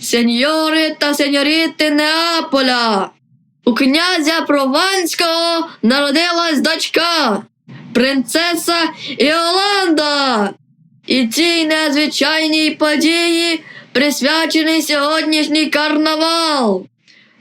Сеньори та сеньорити Неаполя! У князя Прованського народилась дочка, принцеса Іоланда. І цій незвичайній події присвячений сьогоднішній карнавал.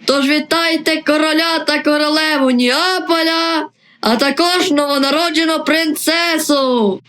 Тож вітайте короля та королеву Ніаполя, а також новонароджену принцесу.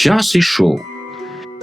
Час ішов,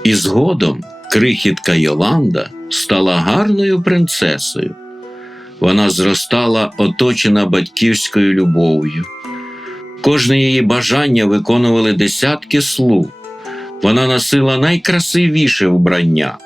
і згодом крихітка Йоланда стала гарною принцесою. Вона зростала оточена батьківською любов'ю. Кожне її бажання виконували десятки слуг. Вона носила найкрасивіше вбрання.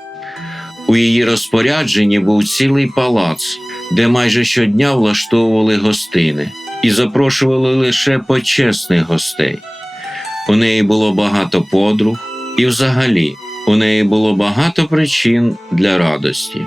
У її розпорядженні був цілий палац, де майже щодня влаштовували гостини і запрошували лише почесних гостей. У неї було багато подруг, і взагалі у неї було багато причин для радості.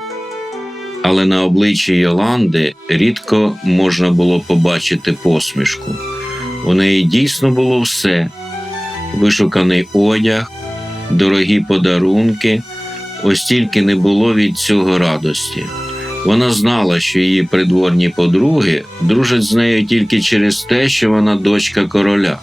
Але на обличчі Йоланди рідко можна було побачити посмішку. У неї дійсно було все: вишуканий одяг, дорогі подарунки, ось тільки не було від цього радості. Вона знала, що її придворні подруги дружать з нею тільки через те, що вона дочка короля.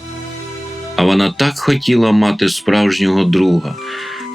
А вона так хотіла мати справжнього друга,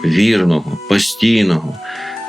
вірного, постійного,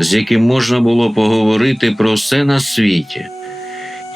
з яким можна було поговорити про все на світі,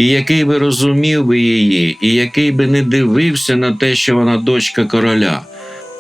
і який би розумів би її, і який би не дивився на те, що вона дочка короля,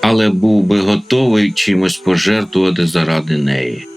але був би готовий чимось пожертвувати заради неї.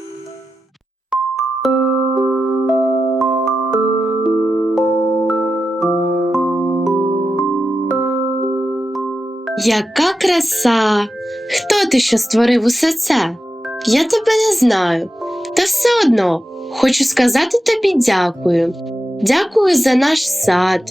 Яка краса! Хто ти, що створив усе це? Я тебе не знаю. Та все одно хочу сказати тобі дякую. Дякую за наш сад,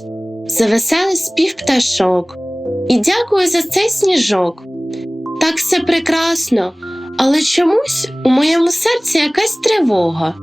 за веселий спів пташок. І дякую за цей сніжок. Так все прекрасно, але чомусь у моєму серці якась тривога.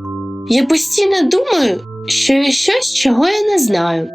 Я постійно думаю, що є щось, чого я не знаю.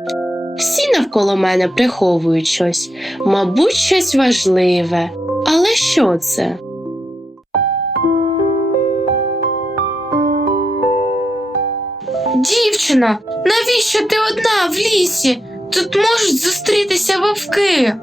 Всі навколо мене приховують щось, мабуть, щось важливе. Але що це? Дівчина, навіщо ти одна в лісі? Тут можуть зустрітися вовки.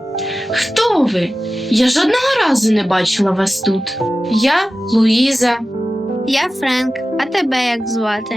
Хто ви? Я жодного разу не бачила вас тут. Я Луїза. Я Френк, а тебе як звати?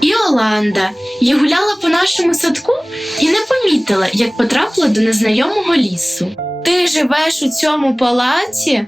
І Оланда. Я гуляла по нашому садку і не помітила, як потрапила до незнайомого лісу. Ти живеш у цьому палаці?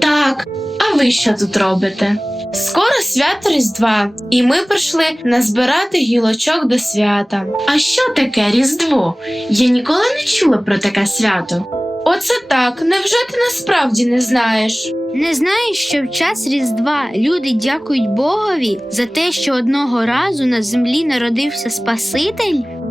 Так, а ви що тут робите? Скоро свято Різдва, і ми прийшли назбирати гілочок до свята. А що таке Різдво? Я ніколи не чула про таке свято. Оце так. Невже ти насправді не знаєш? Не знаєш, що в час Різдва люди дякують Богові за те, що одного разу на землі народився Спаситель?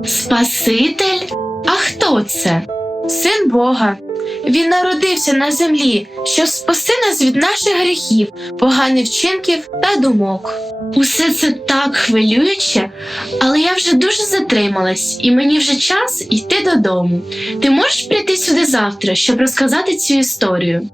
Спаситель? А хто це? Син Бога. Він народився на землі, щоб спасти нас від наших гріхів, поганих вчинків та думок. Усе це так хвилююче, але я вже дуже затрималась, і мені вже час йти додому. Ти можеш прийти сюди завтра, щоб розказати цю історію?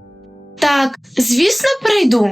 Так, звісно, прийду.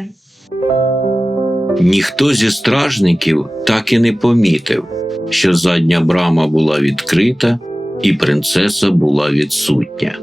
Ніхто зі стражників так і не помітив, що задня брама була відкрита і принцеса була відсутня.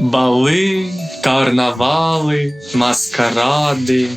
Бали, карнавали, маскаради.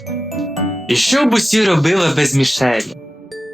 І що б усі робили без Мішелі?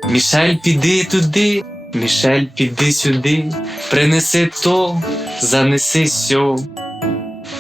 Мішель, піди туди, Мішель, піди сюди, принеси то, занеси сьо.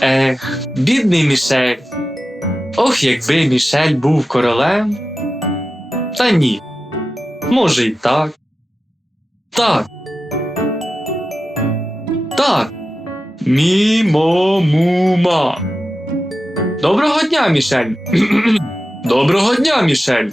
Ех, бідний Мішель. Ох, якби Мішель був королем. Та ні. Може, й так. Так. Так. Мімо-мума. Доброго дня, Мішель. Доброго дня, Мішель.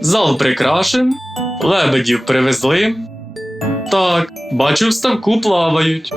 Зал прикрашен, лебедів привезли. Так, бачу, в ставку плавають.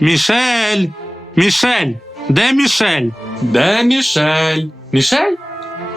Мішель! Мішель! Де Мішель? Де Мішель? Мішель?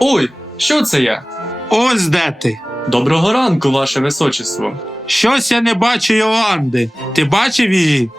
Ой, що це я? Ось де ти. Доброго ранку, ваше височество. Щось я не бачу Йоланди. Ти бачив її?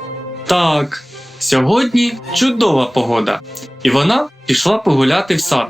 Так, сьогодні чудова погода, і вона пішла погуляти в сад.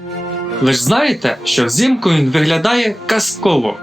Ви ж знаєте, що взимку він виглядає казково.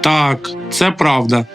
Так, це правда.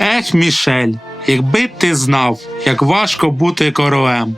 Ех, Мішель, якби ти знав, як важко бути королем.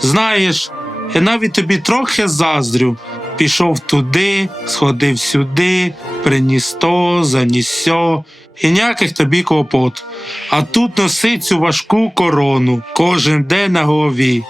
Знаєш, я навіть тобі трохи заздрю. Пішов туди, сходив сюди, приніс то, заніс сьо, і ніяких тобі клопот. А тут носить цю важку корону кожен день на голові.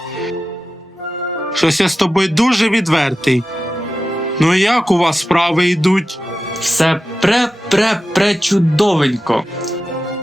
Щось я з тобою дуже відвертий. Ну і як у вас справи йдуть? Все пре-пре-пречудовенько.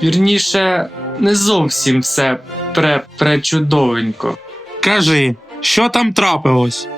Вірніше, не зовсім все пре-пречудовенько. Кажи, що там трапилось?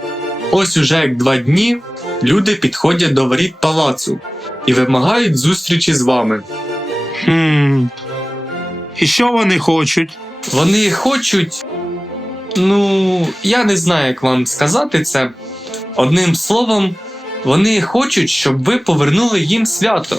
Ось уже як два дні люди підходять до воріт палацу і вимагають зустрічі з вами. Хм. І що вони хочуть? Вони хочуть. Ну, я не знаю, як вам сказати це. Одним словом, вони хочуть, щоб ви повернули їм свято.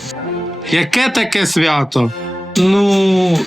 Яке таке свято? Ну,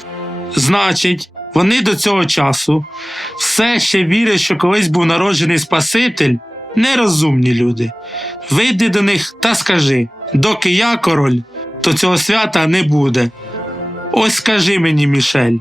Значить, вони до цього часу все ще вірять, що колись був народжений Спаситель, нерозумні люди. Вийди до них та скажи: доки я король, то цього свята не буде. Ось скажи мені, Мішель,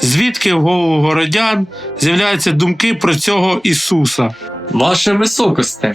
звідки в голову городян з'являються думки про цього Ісуса? ваше високосте.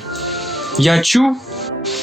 Я чув,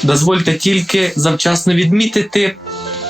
дозвольте тільки завчасно відмітити.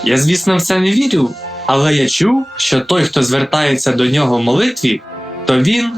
Я, звісно, в це не вірю, але я чув, що той, хто звертається до нього в молитві, то він,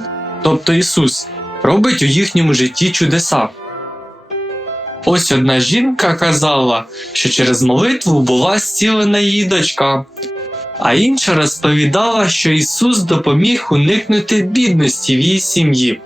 тобто Ісус, робить у їхньому житті чудеса. Ось одна жінка казала, що через молитву була зцілена її дочка, а інша розповідала, що Ісус допоміг уникнути бідності в її сім'ї.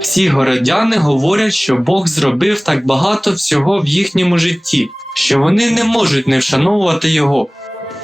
Всі городяни говорять, що Бог зробив так багато всього в їхньому житті, що вони не можуть не вшановувати Його.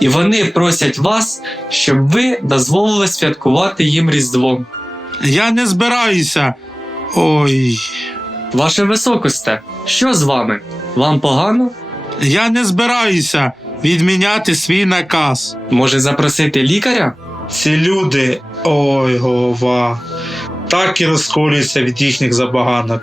І вони просять вас, щоб ви дозволили святкувати їм Різдво. Я не збираюся. Ой, Ваше високосте, що з вами? Вам погано? я не збираюся відміняти свій наказ. Може запросити лікаря? Ці люди, ой, голова, так і розколюються від їхніх забаганок.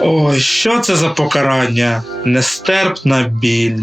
Ой, що це за покарання? Нестерпна біль.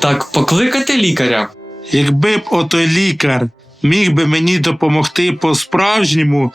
Так покликати лікаря. Якби б отой лікар міг би мені допомогти по-справжньому.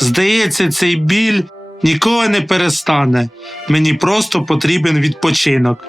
Здається, цей біль ніколи не перестане. Мені просто потрібен відпочинок.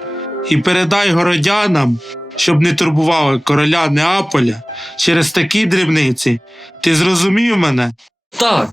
І передай городянам, щоб не турбували короля Неаполя через такі дрібниці. Ти зрозумів мене? Так,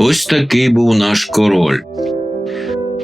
Ось такий був наш король.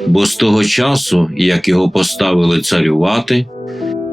Бо з того часу, як його поставили царювати,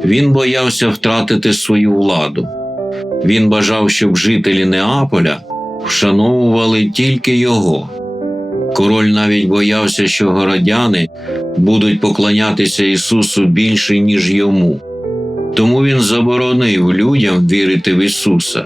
він боявся втратити свою владу. Він бажав, щоб жителі Неаполя вшановували тільки його. Король навіть боявся, що городяни будуть поклонятися Ісусу більше, ніж йому. Тому він заборонив людям вірити в Ісуса.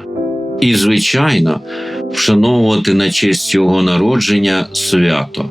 І, звичайно, вшановувати на честь його народження свято.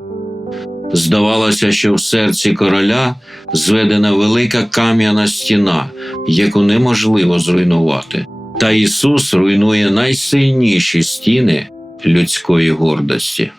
Здавалося, що в серці короля зведена велика кам'яна стіна, яку неможливо зруйнувати. Та Ісус руйнує найсильніші стіни людської гордості.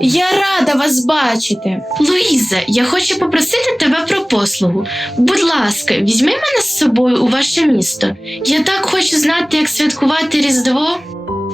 Я рада вас бачити. Луїза, я хочу попросити тебе про послугу. Будь ласка, візьми мене з собою у ваше місто. Я так хочу знати, як святкувати Різдво.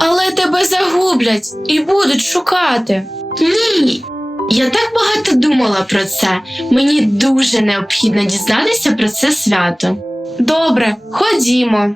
Але тебе загублять і будуть шукати. Ні. Я так багато думала про це. Мені дуже необхідно дізнатися про це свято. Добре, ходімо.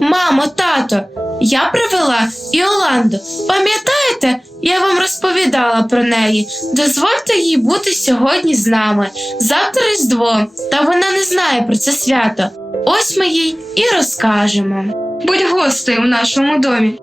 Мамо, тато, я привела Іоланду. Пам'ятаєте, я вам розповідала про неї. Дозвольте їй бути сьогодні з нами. Завтра Різдво, та вона не знає про це свято. Ось ми їй і розкажемо. Будь гостею в нашому домі.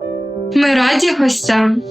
Ми раді гостям.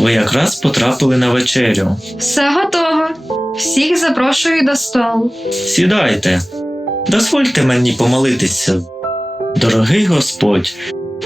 Ви якраз потрапили на вечерю. Все готово. Всіх запрошую до столу. Сідайте, дозвольте мені помолитися. Дорогий Господь,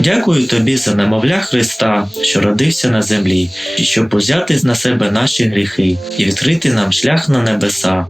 дякую тобі за немовля Христа, що родився на землі, і щоб узяти на себе наші гріхи і відкрити нам шлях на небеса.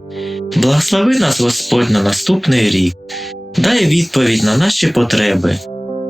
Благослови нас, Господь, на наступний рік. Дай відповідь на наші потреби.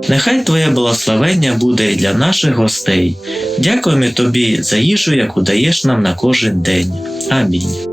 Нехай Твоє благословення буде і для наших гостей. Дякуємо тобі за їжу, яку даєш нам на кожен день. Амінь.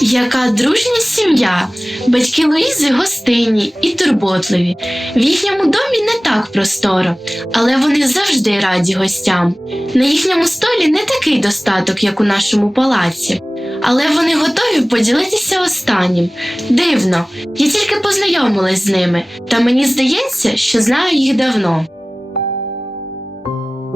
Яка дружня сім'я! Батьки Луїзи гостинні і турботливі. В їхньому домі не так просторо, але вони завжди раді гостям. На їхньому столі не такий достаток, як у нашому палаці. Але вони готові поділитися останнім. Дивно, я тільки познайомилась з ними, та мені здається, що знаю їх давно.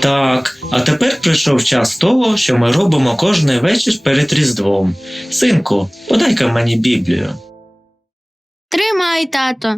Так, а тепер прийшов час того, що ми робимо кожний вечір перед Різдвом. Синку, подай-ка мені Біблію. Тримай, тато.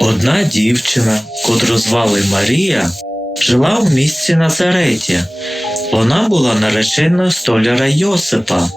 Одна дівчина, котру звали Марія, жила в місті Назареті. Вона була нареченою столяра Йосипа.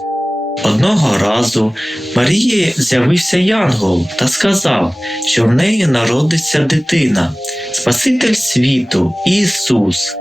Одного разу Марії з'явився Янгол та сказав, що в неї народиться дитина, Спаситель світу, Ісус.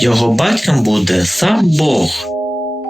Його батьком буде сам Бог.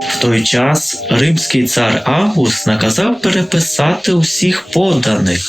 В той час римський цар Август наказав переписати усіх поданих,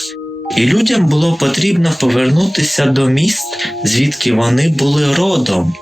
і людям було потрібно повернутися до міст, звідки вони були родом.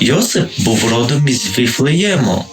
Йосип був родом із Віфлеєму.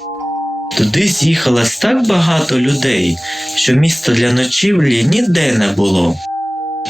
Туди з'їхалось так багато людей, що місто для ночівлі ніде не було.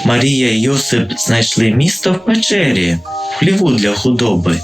Марія і Йосип знайшли місто в печері, в хліву для худоби.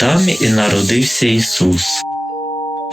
Там і народився Ісус.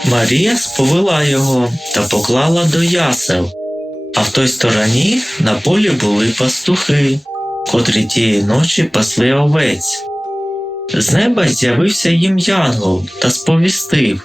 Марія сповела його та поклала до ясел, а в той стороні на полі були пастухи, котрі тієї ночі пасли овець. З неба з'явився їм янгол та сповістив,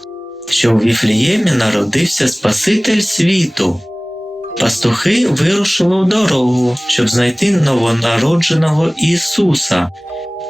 що у Віфліємі народився Спаситель світу. Пастухи вирушили у дорогу, щоб знайти новонародженого Ісуса,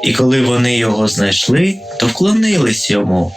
і коли вони його знайшли, то вклонились йому.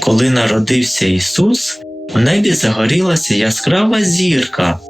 Коли народився Ісус, в небі загорілася яскрава зірка,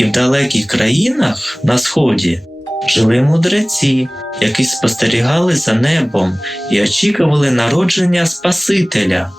і в далеких країнах на сході жили мудреці, які спостерігали за небом і очікували народження Спасителя.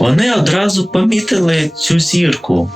Вони одразу помітили цю зірку.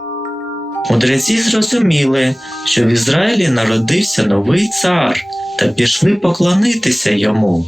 Мудреці зрозуміли, що в Ізраїлі народився новий цар та пішли поклонитися йому.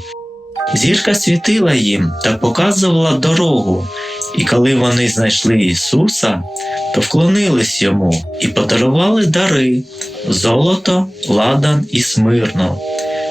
Зірка світила їм та показувала дорогу, і коли вони знайшли Ісуса, то вклонились йому і подарували дари золото, ладан і смирно.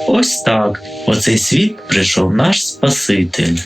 Ось так у цей світ прийшов наш Спаситель.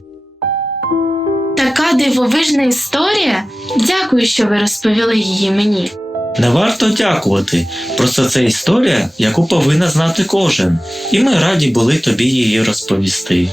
Така дивовижна історія. Дякую, що ви розповіли її мені. Не варто дякувати, просто це історія, яку повинна знати кожен, і ми раді були тобі її розповісти.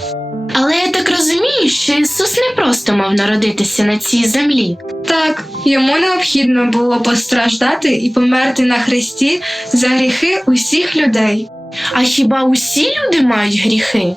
Але я так розумію, що Ісус не просто мав народитися на цій землі. Так, йому необхідно було постраждати і померти на хресті за гріхи усіх людей. А хіба усі люди мають гріхи?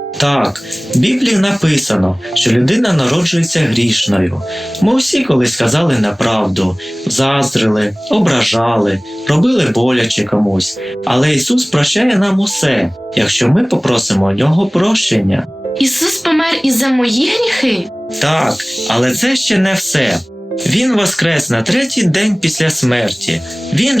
Так, в Біблії написано, що людина народжується грішною. Ми всі колись сказали неправду, заздрили, ображали, робили боляче комусь. Але Ісус прощає нам усе, якщо ми попросимо у нього прощення. Ісус помер і за мої гріхи. Так, але це ще не все. Він воскрес на третій день після смерті. Він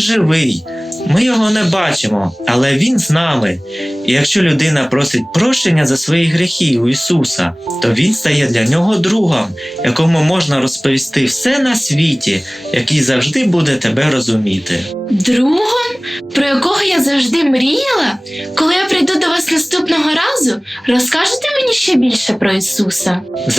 живий. Ми його не бачимо, але він з нами. І якщо людина просить прощення за свої гріхи у Ісуса, то він стає для нього другом, якому можна розповісти все на світі, який завжди буде тебе розуміти. Другом, про якого я завжди мріяла, коли я прийду до вас наступного разу, Розкажете мені ще більше про Ісуса? З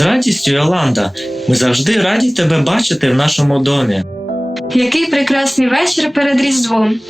радістю, Йоланда, ми завжди раді тебе бачити в нашому домі. Який прекрасний вечір перед Різдвом.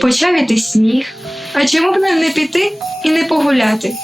Почав іти сніг. А чому б нам не піти і не погуляти?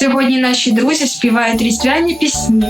Сьогодні наші друзі співають різдвяні пісні.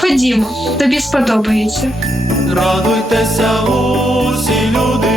Ходімо, тобі сподобається. Радуйтеся усі люди,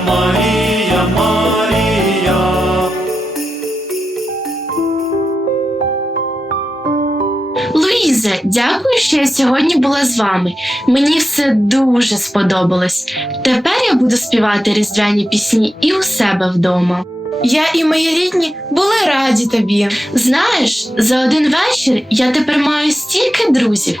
дякую, що я сьогодні була з вами. Мені все дуже сподобалось. Тепер я буду співати різдвяні пісні і у себе вдома. Я і мої рідні були раді тобі. Знаєш, за один вечір я тепер маю стільки друзів.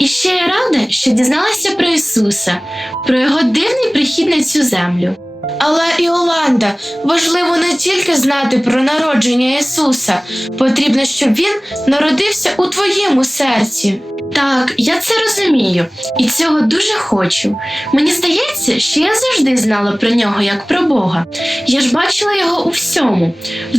І ще я рада, що дізналася про Ісуса, про його дивний прихід на цю землю. Але Іоланда, важливо не тільки знати про народження Ісуса, потрібно, щоб Він народився у твоєму серці. Так, я це розумію, і цього дуже хочу. Мені здається, що я завжди знала про нього як про Бога. Я ж бачила його у всьому: в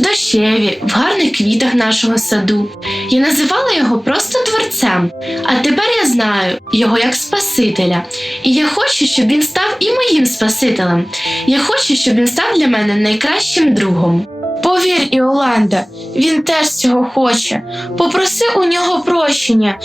дощеві, в гарних квітах нашого саду. Я називала його просто творцем, а тепер я знаю його як Спасителя. І я хочу, щоб він став і моїм Спасителем. Я хочу, щоб він став для мене найкращим другом. Повір, Іоланда, він теж цього хоче. Попроси у нього прощення.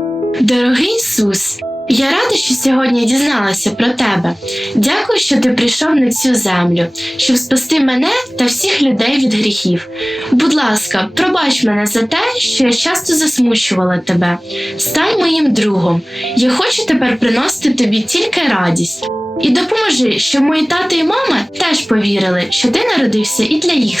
Дорогий Ісус, я рада, що сьогодні дізналася про тебе. Дякую, що ти прийшов на цю землю, щоб спасти мене та всіх людей від гріхів. Будь ласка, пробач мене за те, що я часто засмучувала тебе. Стань моїм другом. Я хочу тепер приносити тобі тільки радість. І допоможи, щоб мої тато і мама теж повірили, що ти народився і для їх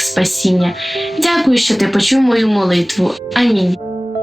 спасіння. Дякую, що ти почув мою молитву. Амінь.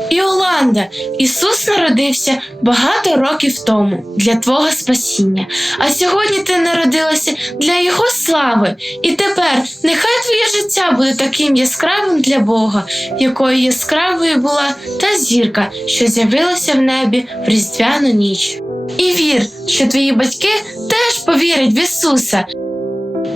Іоланда, Ісус народився багато років тому для твого спасіння. А сьогодні ти народилася для Його слави. І тепер нехай твоє життя буде таким яскравим для Бога, якою яскравою була та зірка, що з'явилася в небі в різдвяну ніч. І вір, що твої батьки теж повірять в Ісуса.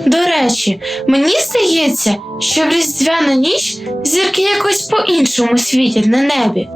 До речі, мені здається, що в різдвяну ніч зірки якось по-іншому світять на небі.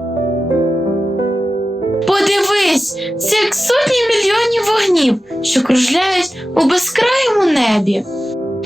Подивись, це як сотні мільйонів вогнів, що кружляють у безкрайому небі.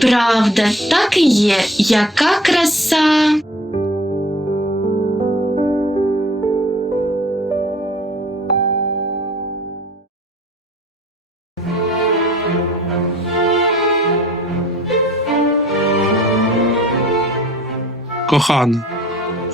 Правда, так і є. Яка краса. Кохана,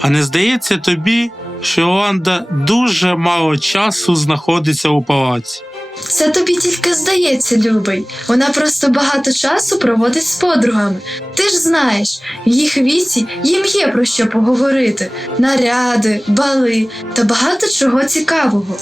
а не здається тобі, що Іоланда дуже мало часу знаходиться у палаці? Це тобі тільки здається, любий. Вона просто багато часу проводить з подругами. Ти ж знаєш, в їх віці їм є про що поговорити: наряди, бали та багато чого цікавого.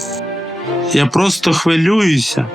Я просто хвилююся,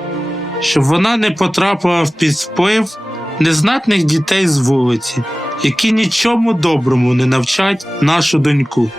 щоб вона не потрапила в підсплив незнатних дітей з вулиці, які нічому доброму не навчать нашу доньку.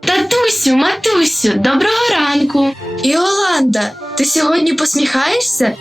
Татусю, матусю, доброго ранку. Іоланда, ти сьогодні посміхаєшся?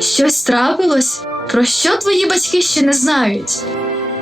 Щось трапилось? Про що твої батьки ще не знають?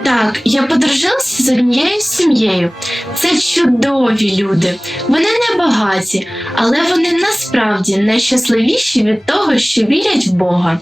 Так, я подружилася з однією сім'єю. Це чудові люди. Вони не багаті, але вони насправді найщасливіші від того, що вірять в Бога.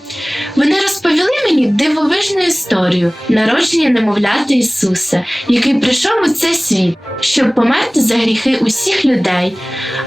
Вони розповіли мені дивовижну історію народження немовляти Ісуса, який прийшов у цей світ, щоб померти за гріхи усіх людей.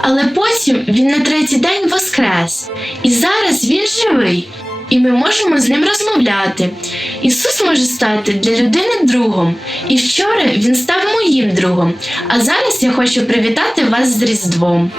Але потім він на третій день воскрес, і зараз він живий. І ми можемо з ним розмовляти. Ісус може стати для людини другом. І вчора він став моїм другом. А зараз я хочу привітати вас з Різдвом.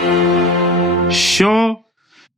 Що?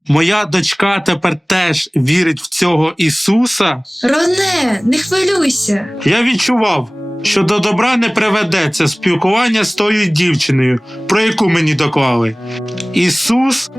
Моя дочка тепер теж вірить в цього Ісуса? Роне, не хвилюйся. Я відчував, що до добра не приведеться спілкування з тою дівчиною, про яку мені доклали. Ісус,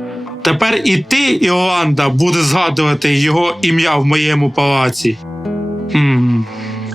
тепер і ти, Іоланда, буде згадувати його ім'я в моєму палаці. Хм.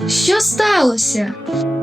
Що сталося?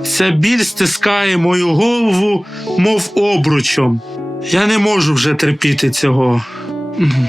Ця біль стискає мою голову, мов обручом. Я не можу вже терпіти цього. М.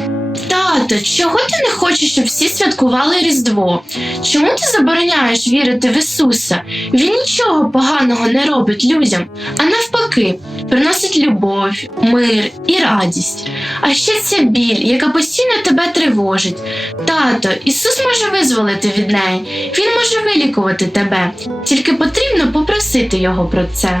Тато, чого ти не хочеш, щоб всі святкували Різдво? Чому ти забороняєш вірити в Ісуса? Він нічого поганого не робить людям, а навпаки, приносить любов, мир і радість. А ще ця біль, яка постійно тебе тривожить. Тато, Ісус може визволити від неї, Він може вилікувати тебе. Тільки потрібно попросити Його про це.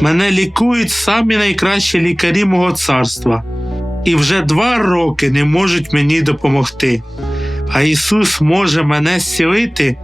Мене лікують самі найкращі лікарі мого царства, і вже два роки не можуть мені допомогти. А Ісус може мене зцілити?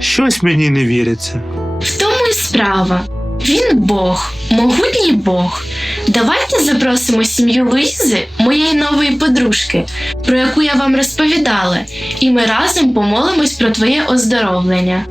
Щось мені не віриться. В тому і справа. Він Бог, могутній Бог. Давайте запросимо сім'ю Луїзи, моєї нової подружки, про яку я вам розповідала, і ми разом помолимось про твоє оздоровлення.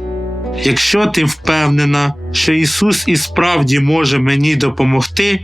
Якщо ти впевнена, що Ісус і справді може мені допомогти,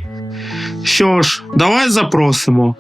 що ж, давай запросимо.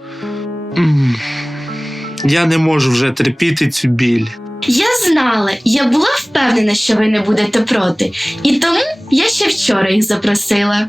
Я не можу вже терпіти цю біль. Я знала, я була впевнена, що ви не будете проти, і тому я ще вчора їх запросила.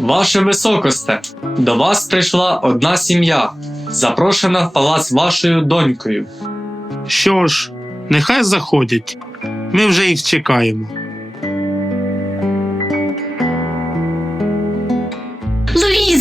Ваше високосте, до вас прийшла одна сім'я, запрошена в палац вашою донькою. Що ж, нехай заходять. Ми вже їх чекаємо.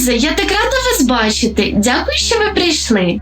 Луїза, я так рада вас бачити. Дякую, що ви прийшли.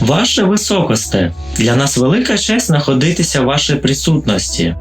Ваше високосте, для нас велика честь знаходитися в вашій присутності.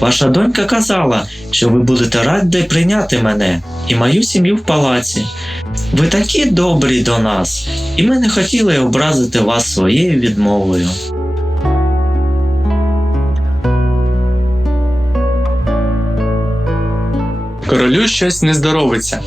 Ваша донька казала, що ви будете раді прийняти мене і мою сім'ю в палаці. Ви такі добрі до нас, і ми не хотіли образити вас своєю відмовою. Королю щось не здоровиться.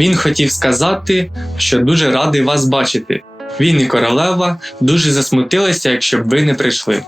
Він хотів сказати, що дуже радий вас бачити. Він і королева дуже засмутилися, якщо б ви не прийшли.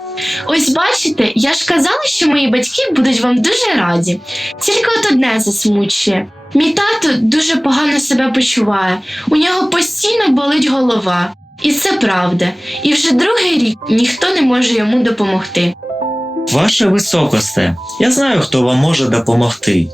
Ось бачите, я ж казала, що мої батьки будуть вам дуже раді. Тільки от одне засмучує. Мій тато дуже погано себе почуває. У нього постійно болить голова. І це правда. І вже другий рік ніхто не може йому допомогти. Ваше високосте, я знаю, хто вам може допомогти.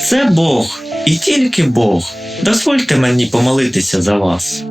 Це Бог, і тільки Бог. Дозвольте мені помолитися за вас.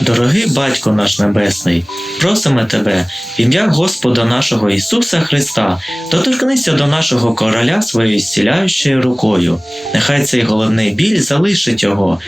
Дорогий Батько наш Небесний, просимо Тебе, ім'я Господа нашого Ісуса Христа, доторкнися до нашого короля своєю зціляючою рукою. Нехай цей головний біль залишить його.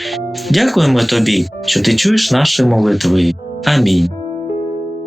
Дякуємо Тобі, що ти чуєш наші молитви. Амінь.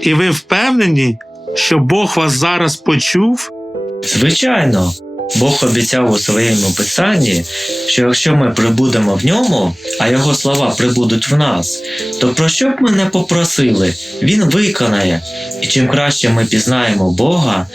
І ви впевнені, що Бог вас зараз почув? Звичайно, Бог обіцяв у своєму писанні, що якщо ми прибудемо в ньому, а його слова прибудуть в нас, то про що б ми не попросили, він виконає. І чим краще ми пізнаємо Бога,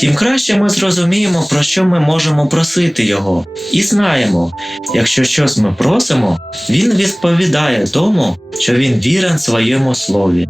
тим краще ми зрозуміємо, про що ми можемо просити Його, і знаємо, якщо щось ми просимо, він відповідає тому, що він вірен своєму слові.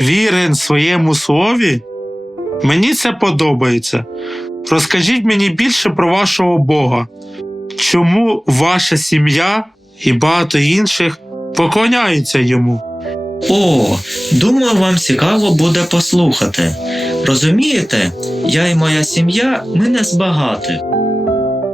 Вірен своєму слові? Мені це подобається. Розкажіть мені більше про вашого Бога. Чому ваша сім'я і багато інших поклоняються йому? О, думаю, вам цікаво буде послухати. Розумієте, я і моя сім'я ми не з багатих.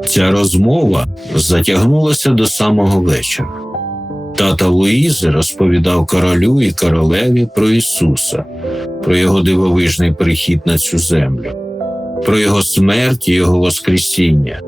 Ця розмова затягнулася до самого вечора. Тата Луїзи розповідав королю і королеві про Ісуса, про його дивовижний прихід на цю землю, про його смерть і його Воскресіння,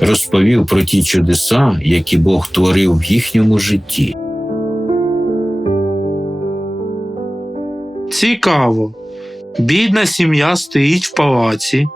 розповів про ті чудеса, які Бог творив в їхньому житті. Цікаво. Бідна сім'я стоїть в палаці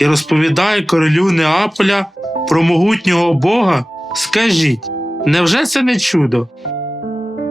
і розповідає королю Неаполя про могутнього Бога. Скажіть, невже це не чудо?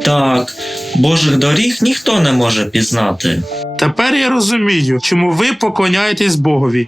Так, Божих доріг ніхто не може пізнати. Тепер я розумію, чому ви поклоняєтесь Богові,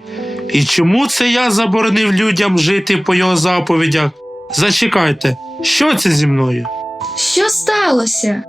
і чому це я заборонив людям жити по його заповідях. Зачекайте, що це зі мною? Що сталося?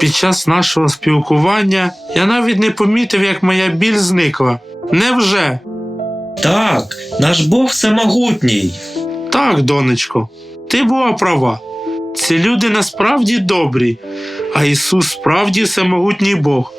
Під час нашого спілкування я навіть не помітив, як моя біль зникла. Невже? Так, наш Бог всемогутній. Так, донечко, ти була права. Ці люди насправді добрі, а Ісус справді всемогутній Бог.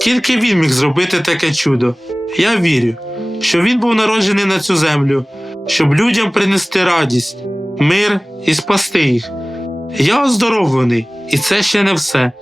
Тільки він міг зробити таке чудо. Я вірю, що він був народжений на цю землю, щоб людям принести радість, мир і спасти їх. Я оздоровлений, і це ще не все.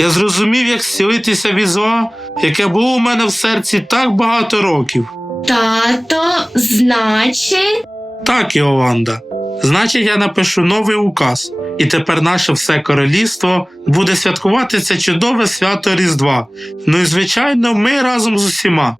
Я зрозумів, як зцілитися від зла, яке було у мене в серці так багато років. Тато, значить. Так, Іоланда. Значить, я напишу новий указ, і тепер наше все королівство буде святкувати це чудове свято Різдва. Ну і звичайно, ми разом з усіма.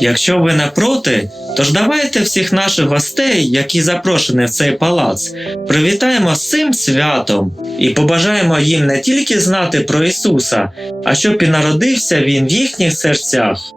Якщо ви не проти, тож давайте всіх наших гостей, які запрошені в цей палац, привітаємо з цим святом і побажаємо їм не тільки знати про Ісуса, а щоб і народився Він в їхніх серцях.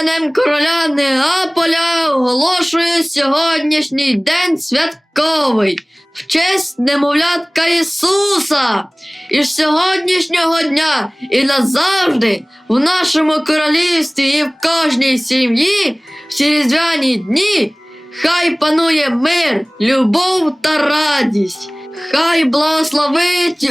Іменем короля Неаполя оголошую сьогоднішній день святковий в честь немовлятка Ісуса. І з сьогоднішнього дня і назавжди в нашому королівстві і в кожній сім'ї в ці різдвяні дні хай панує мир, любов та радість. Хай благословить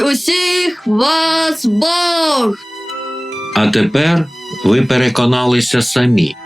усіх вас Бог! А тепер ви переконалися самі,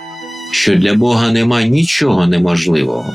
що для Бога нема нічого неможливого.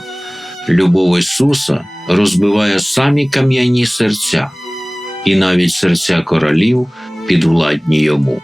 Любов Ісуса розбиває самі кам'яні серця, і навіть серця королів підвладні йому.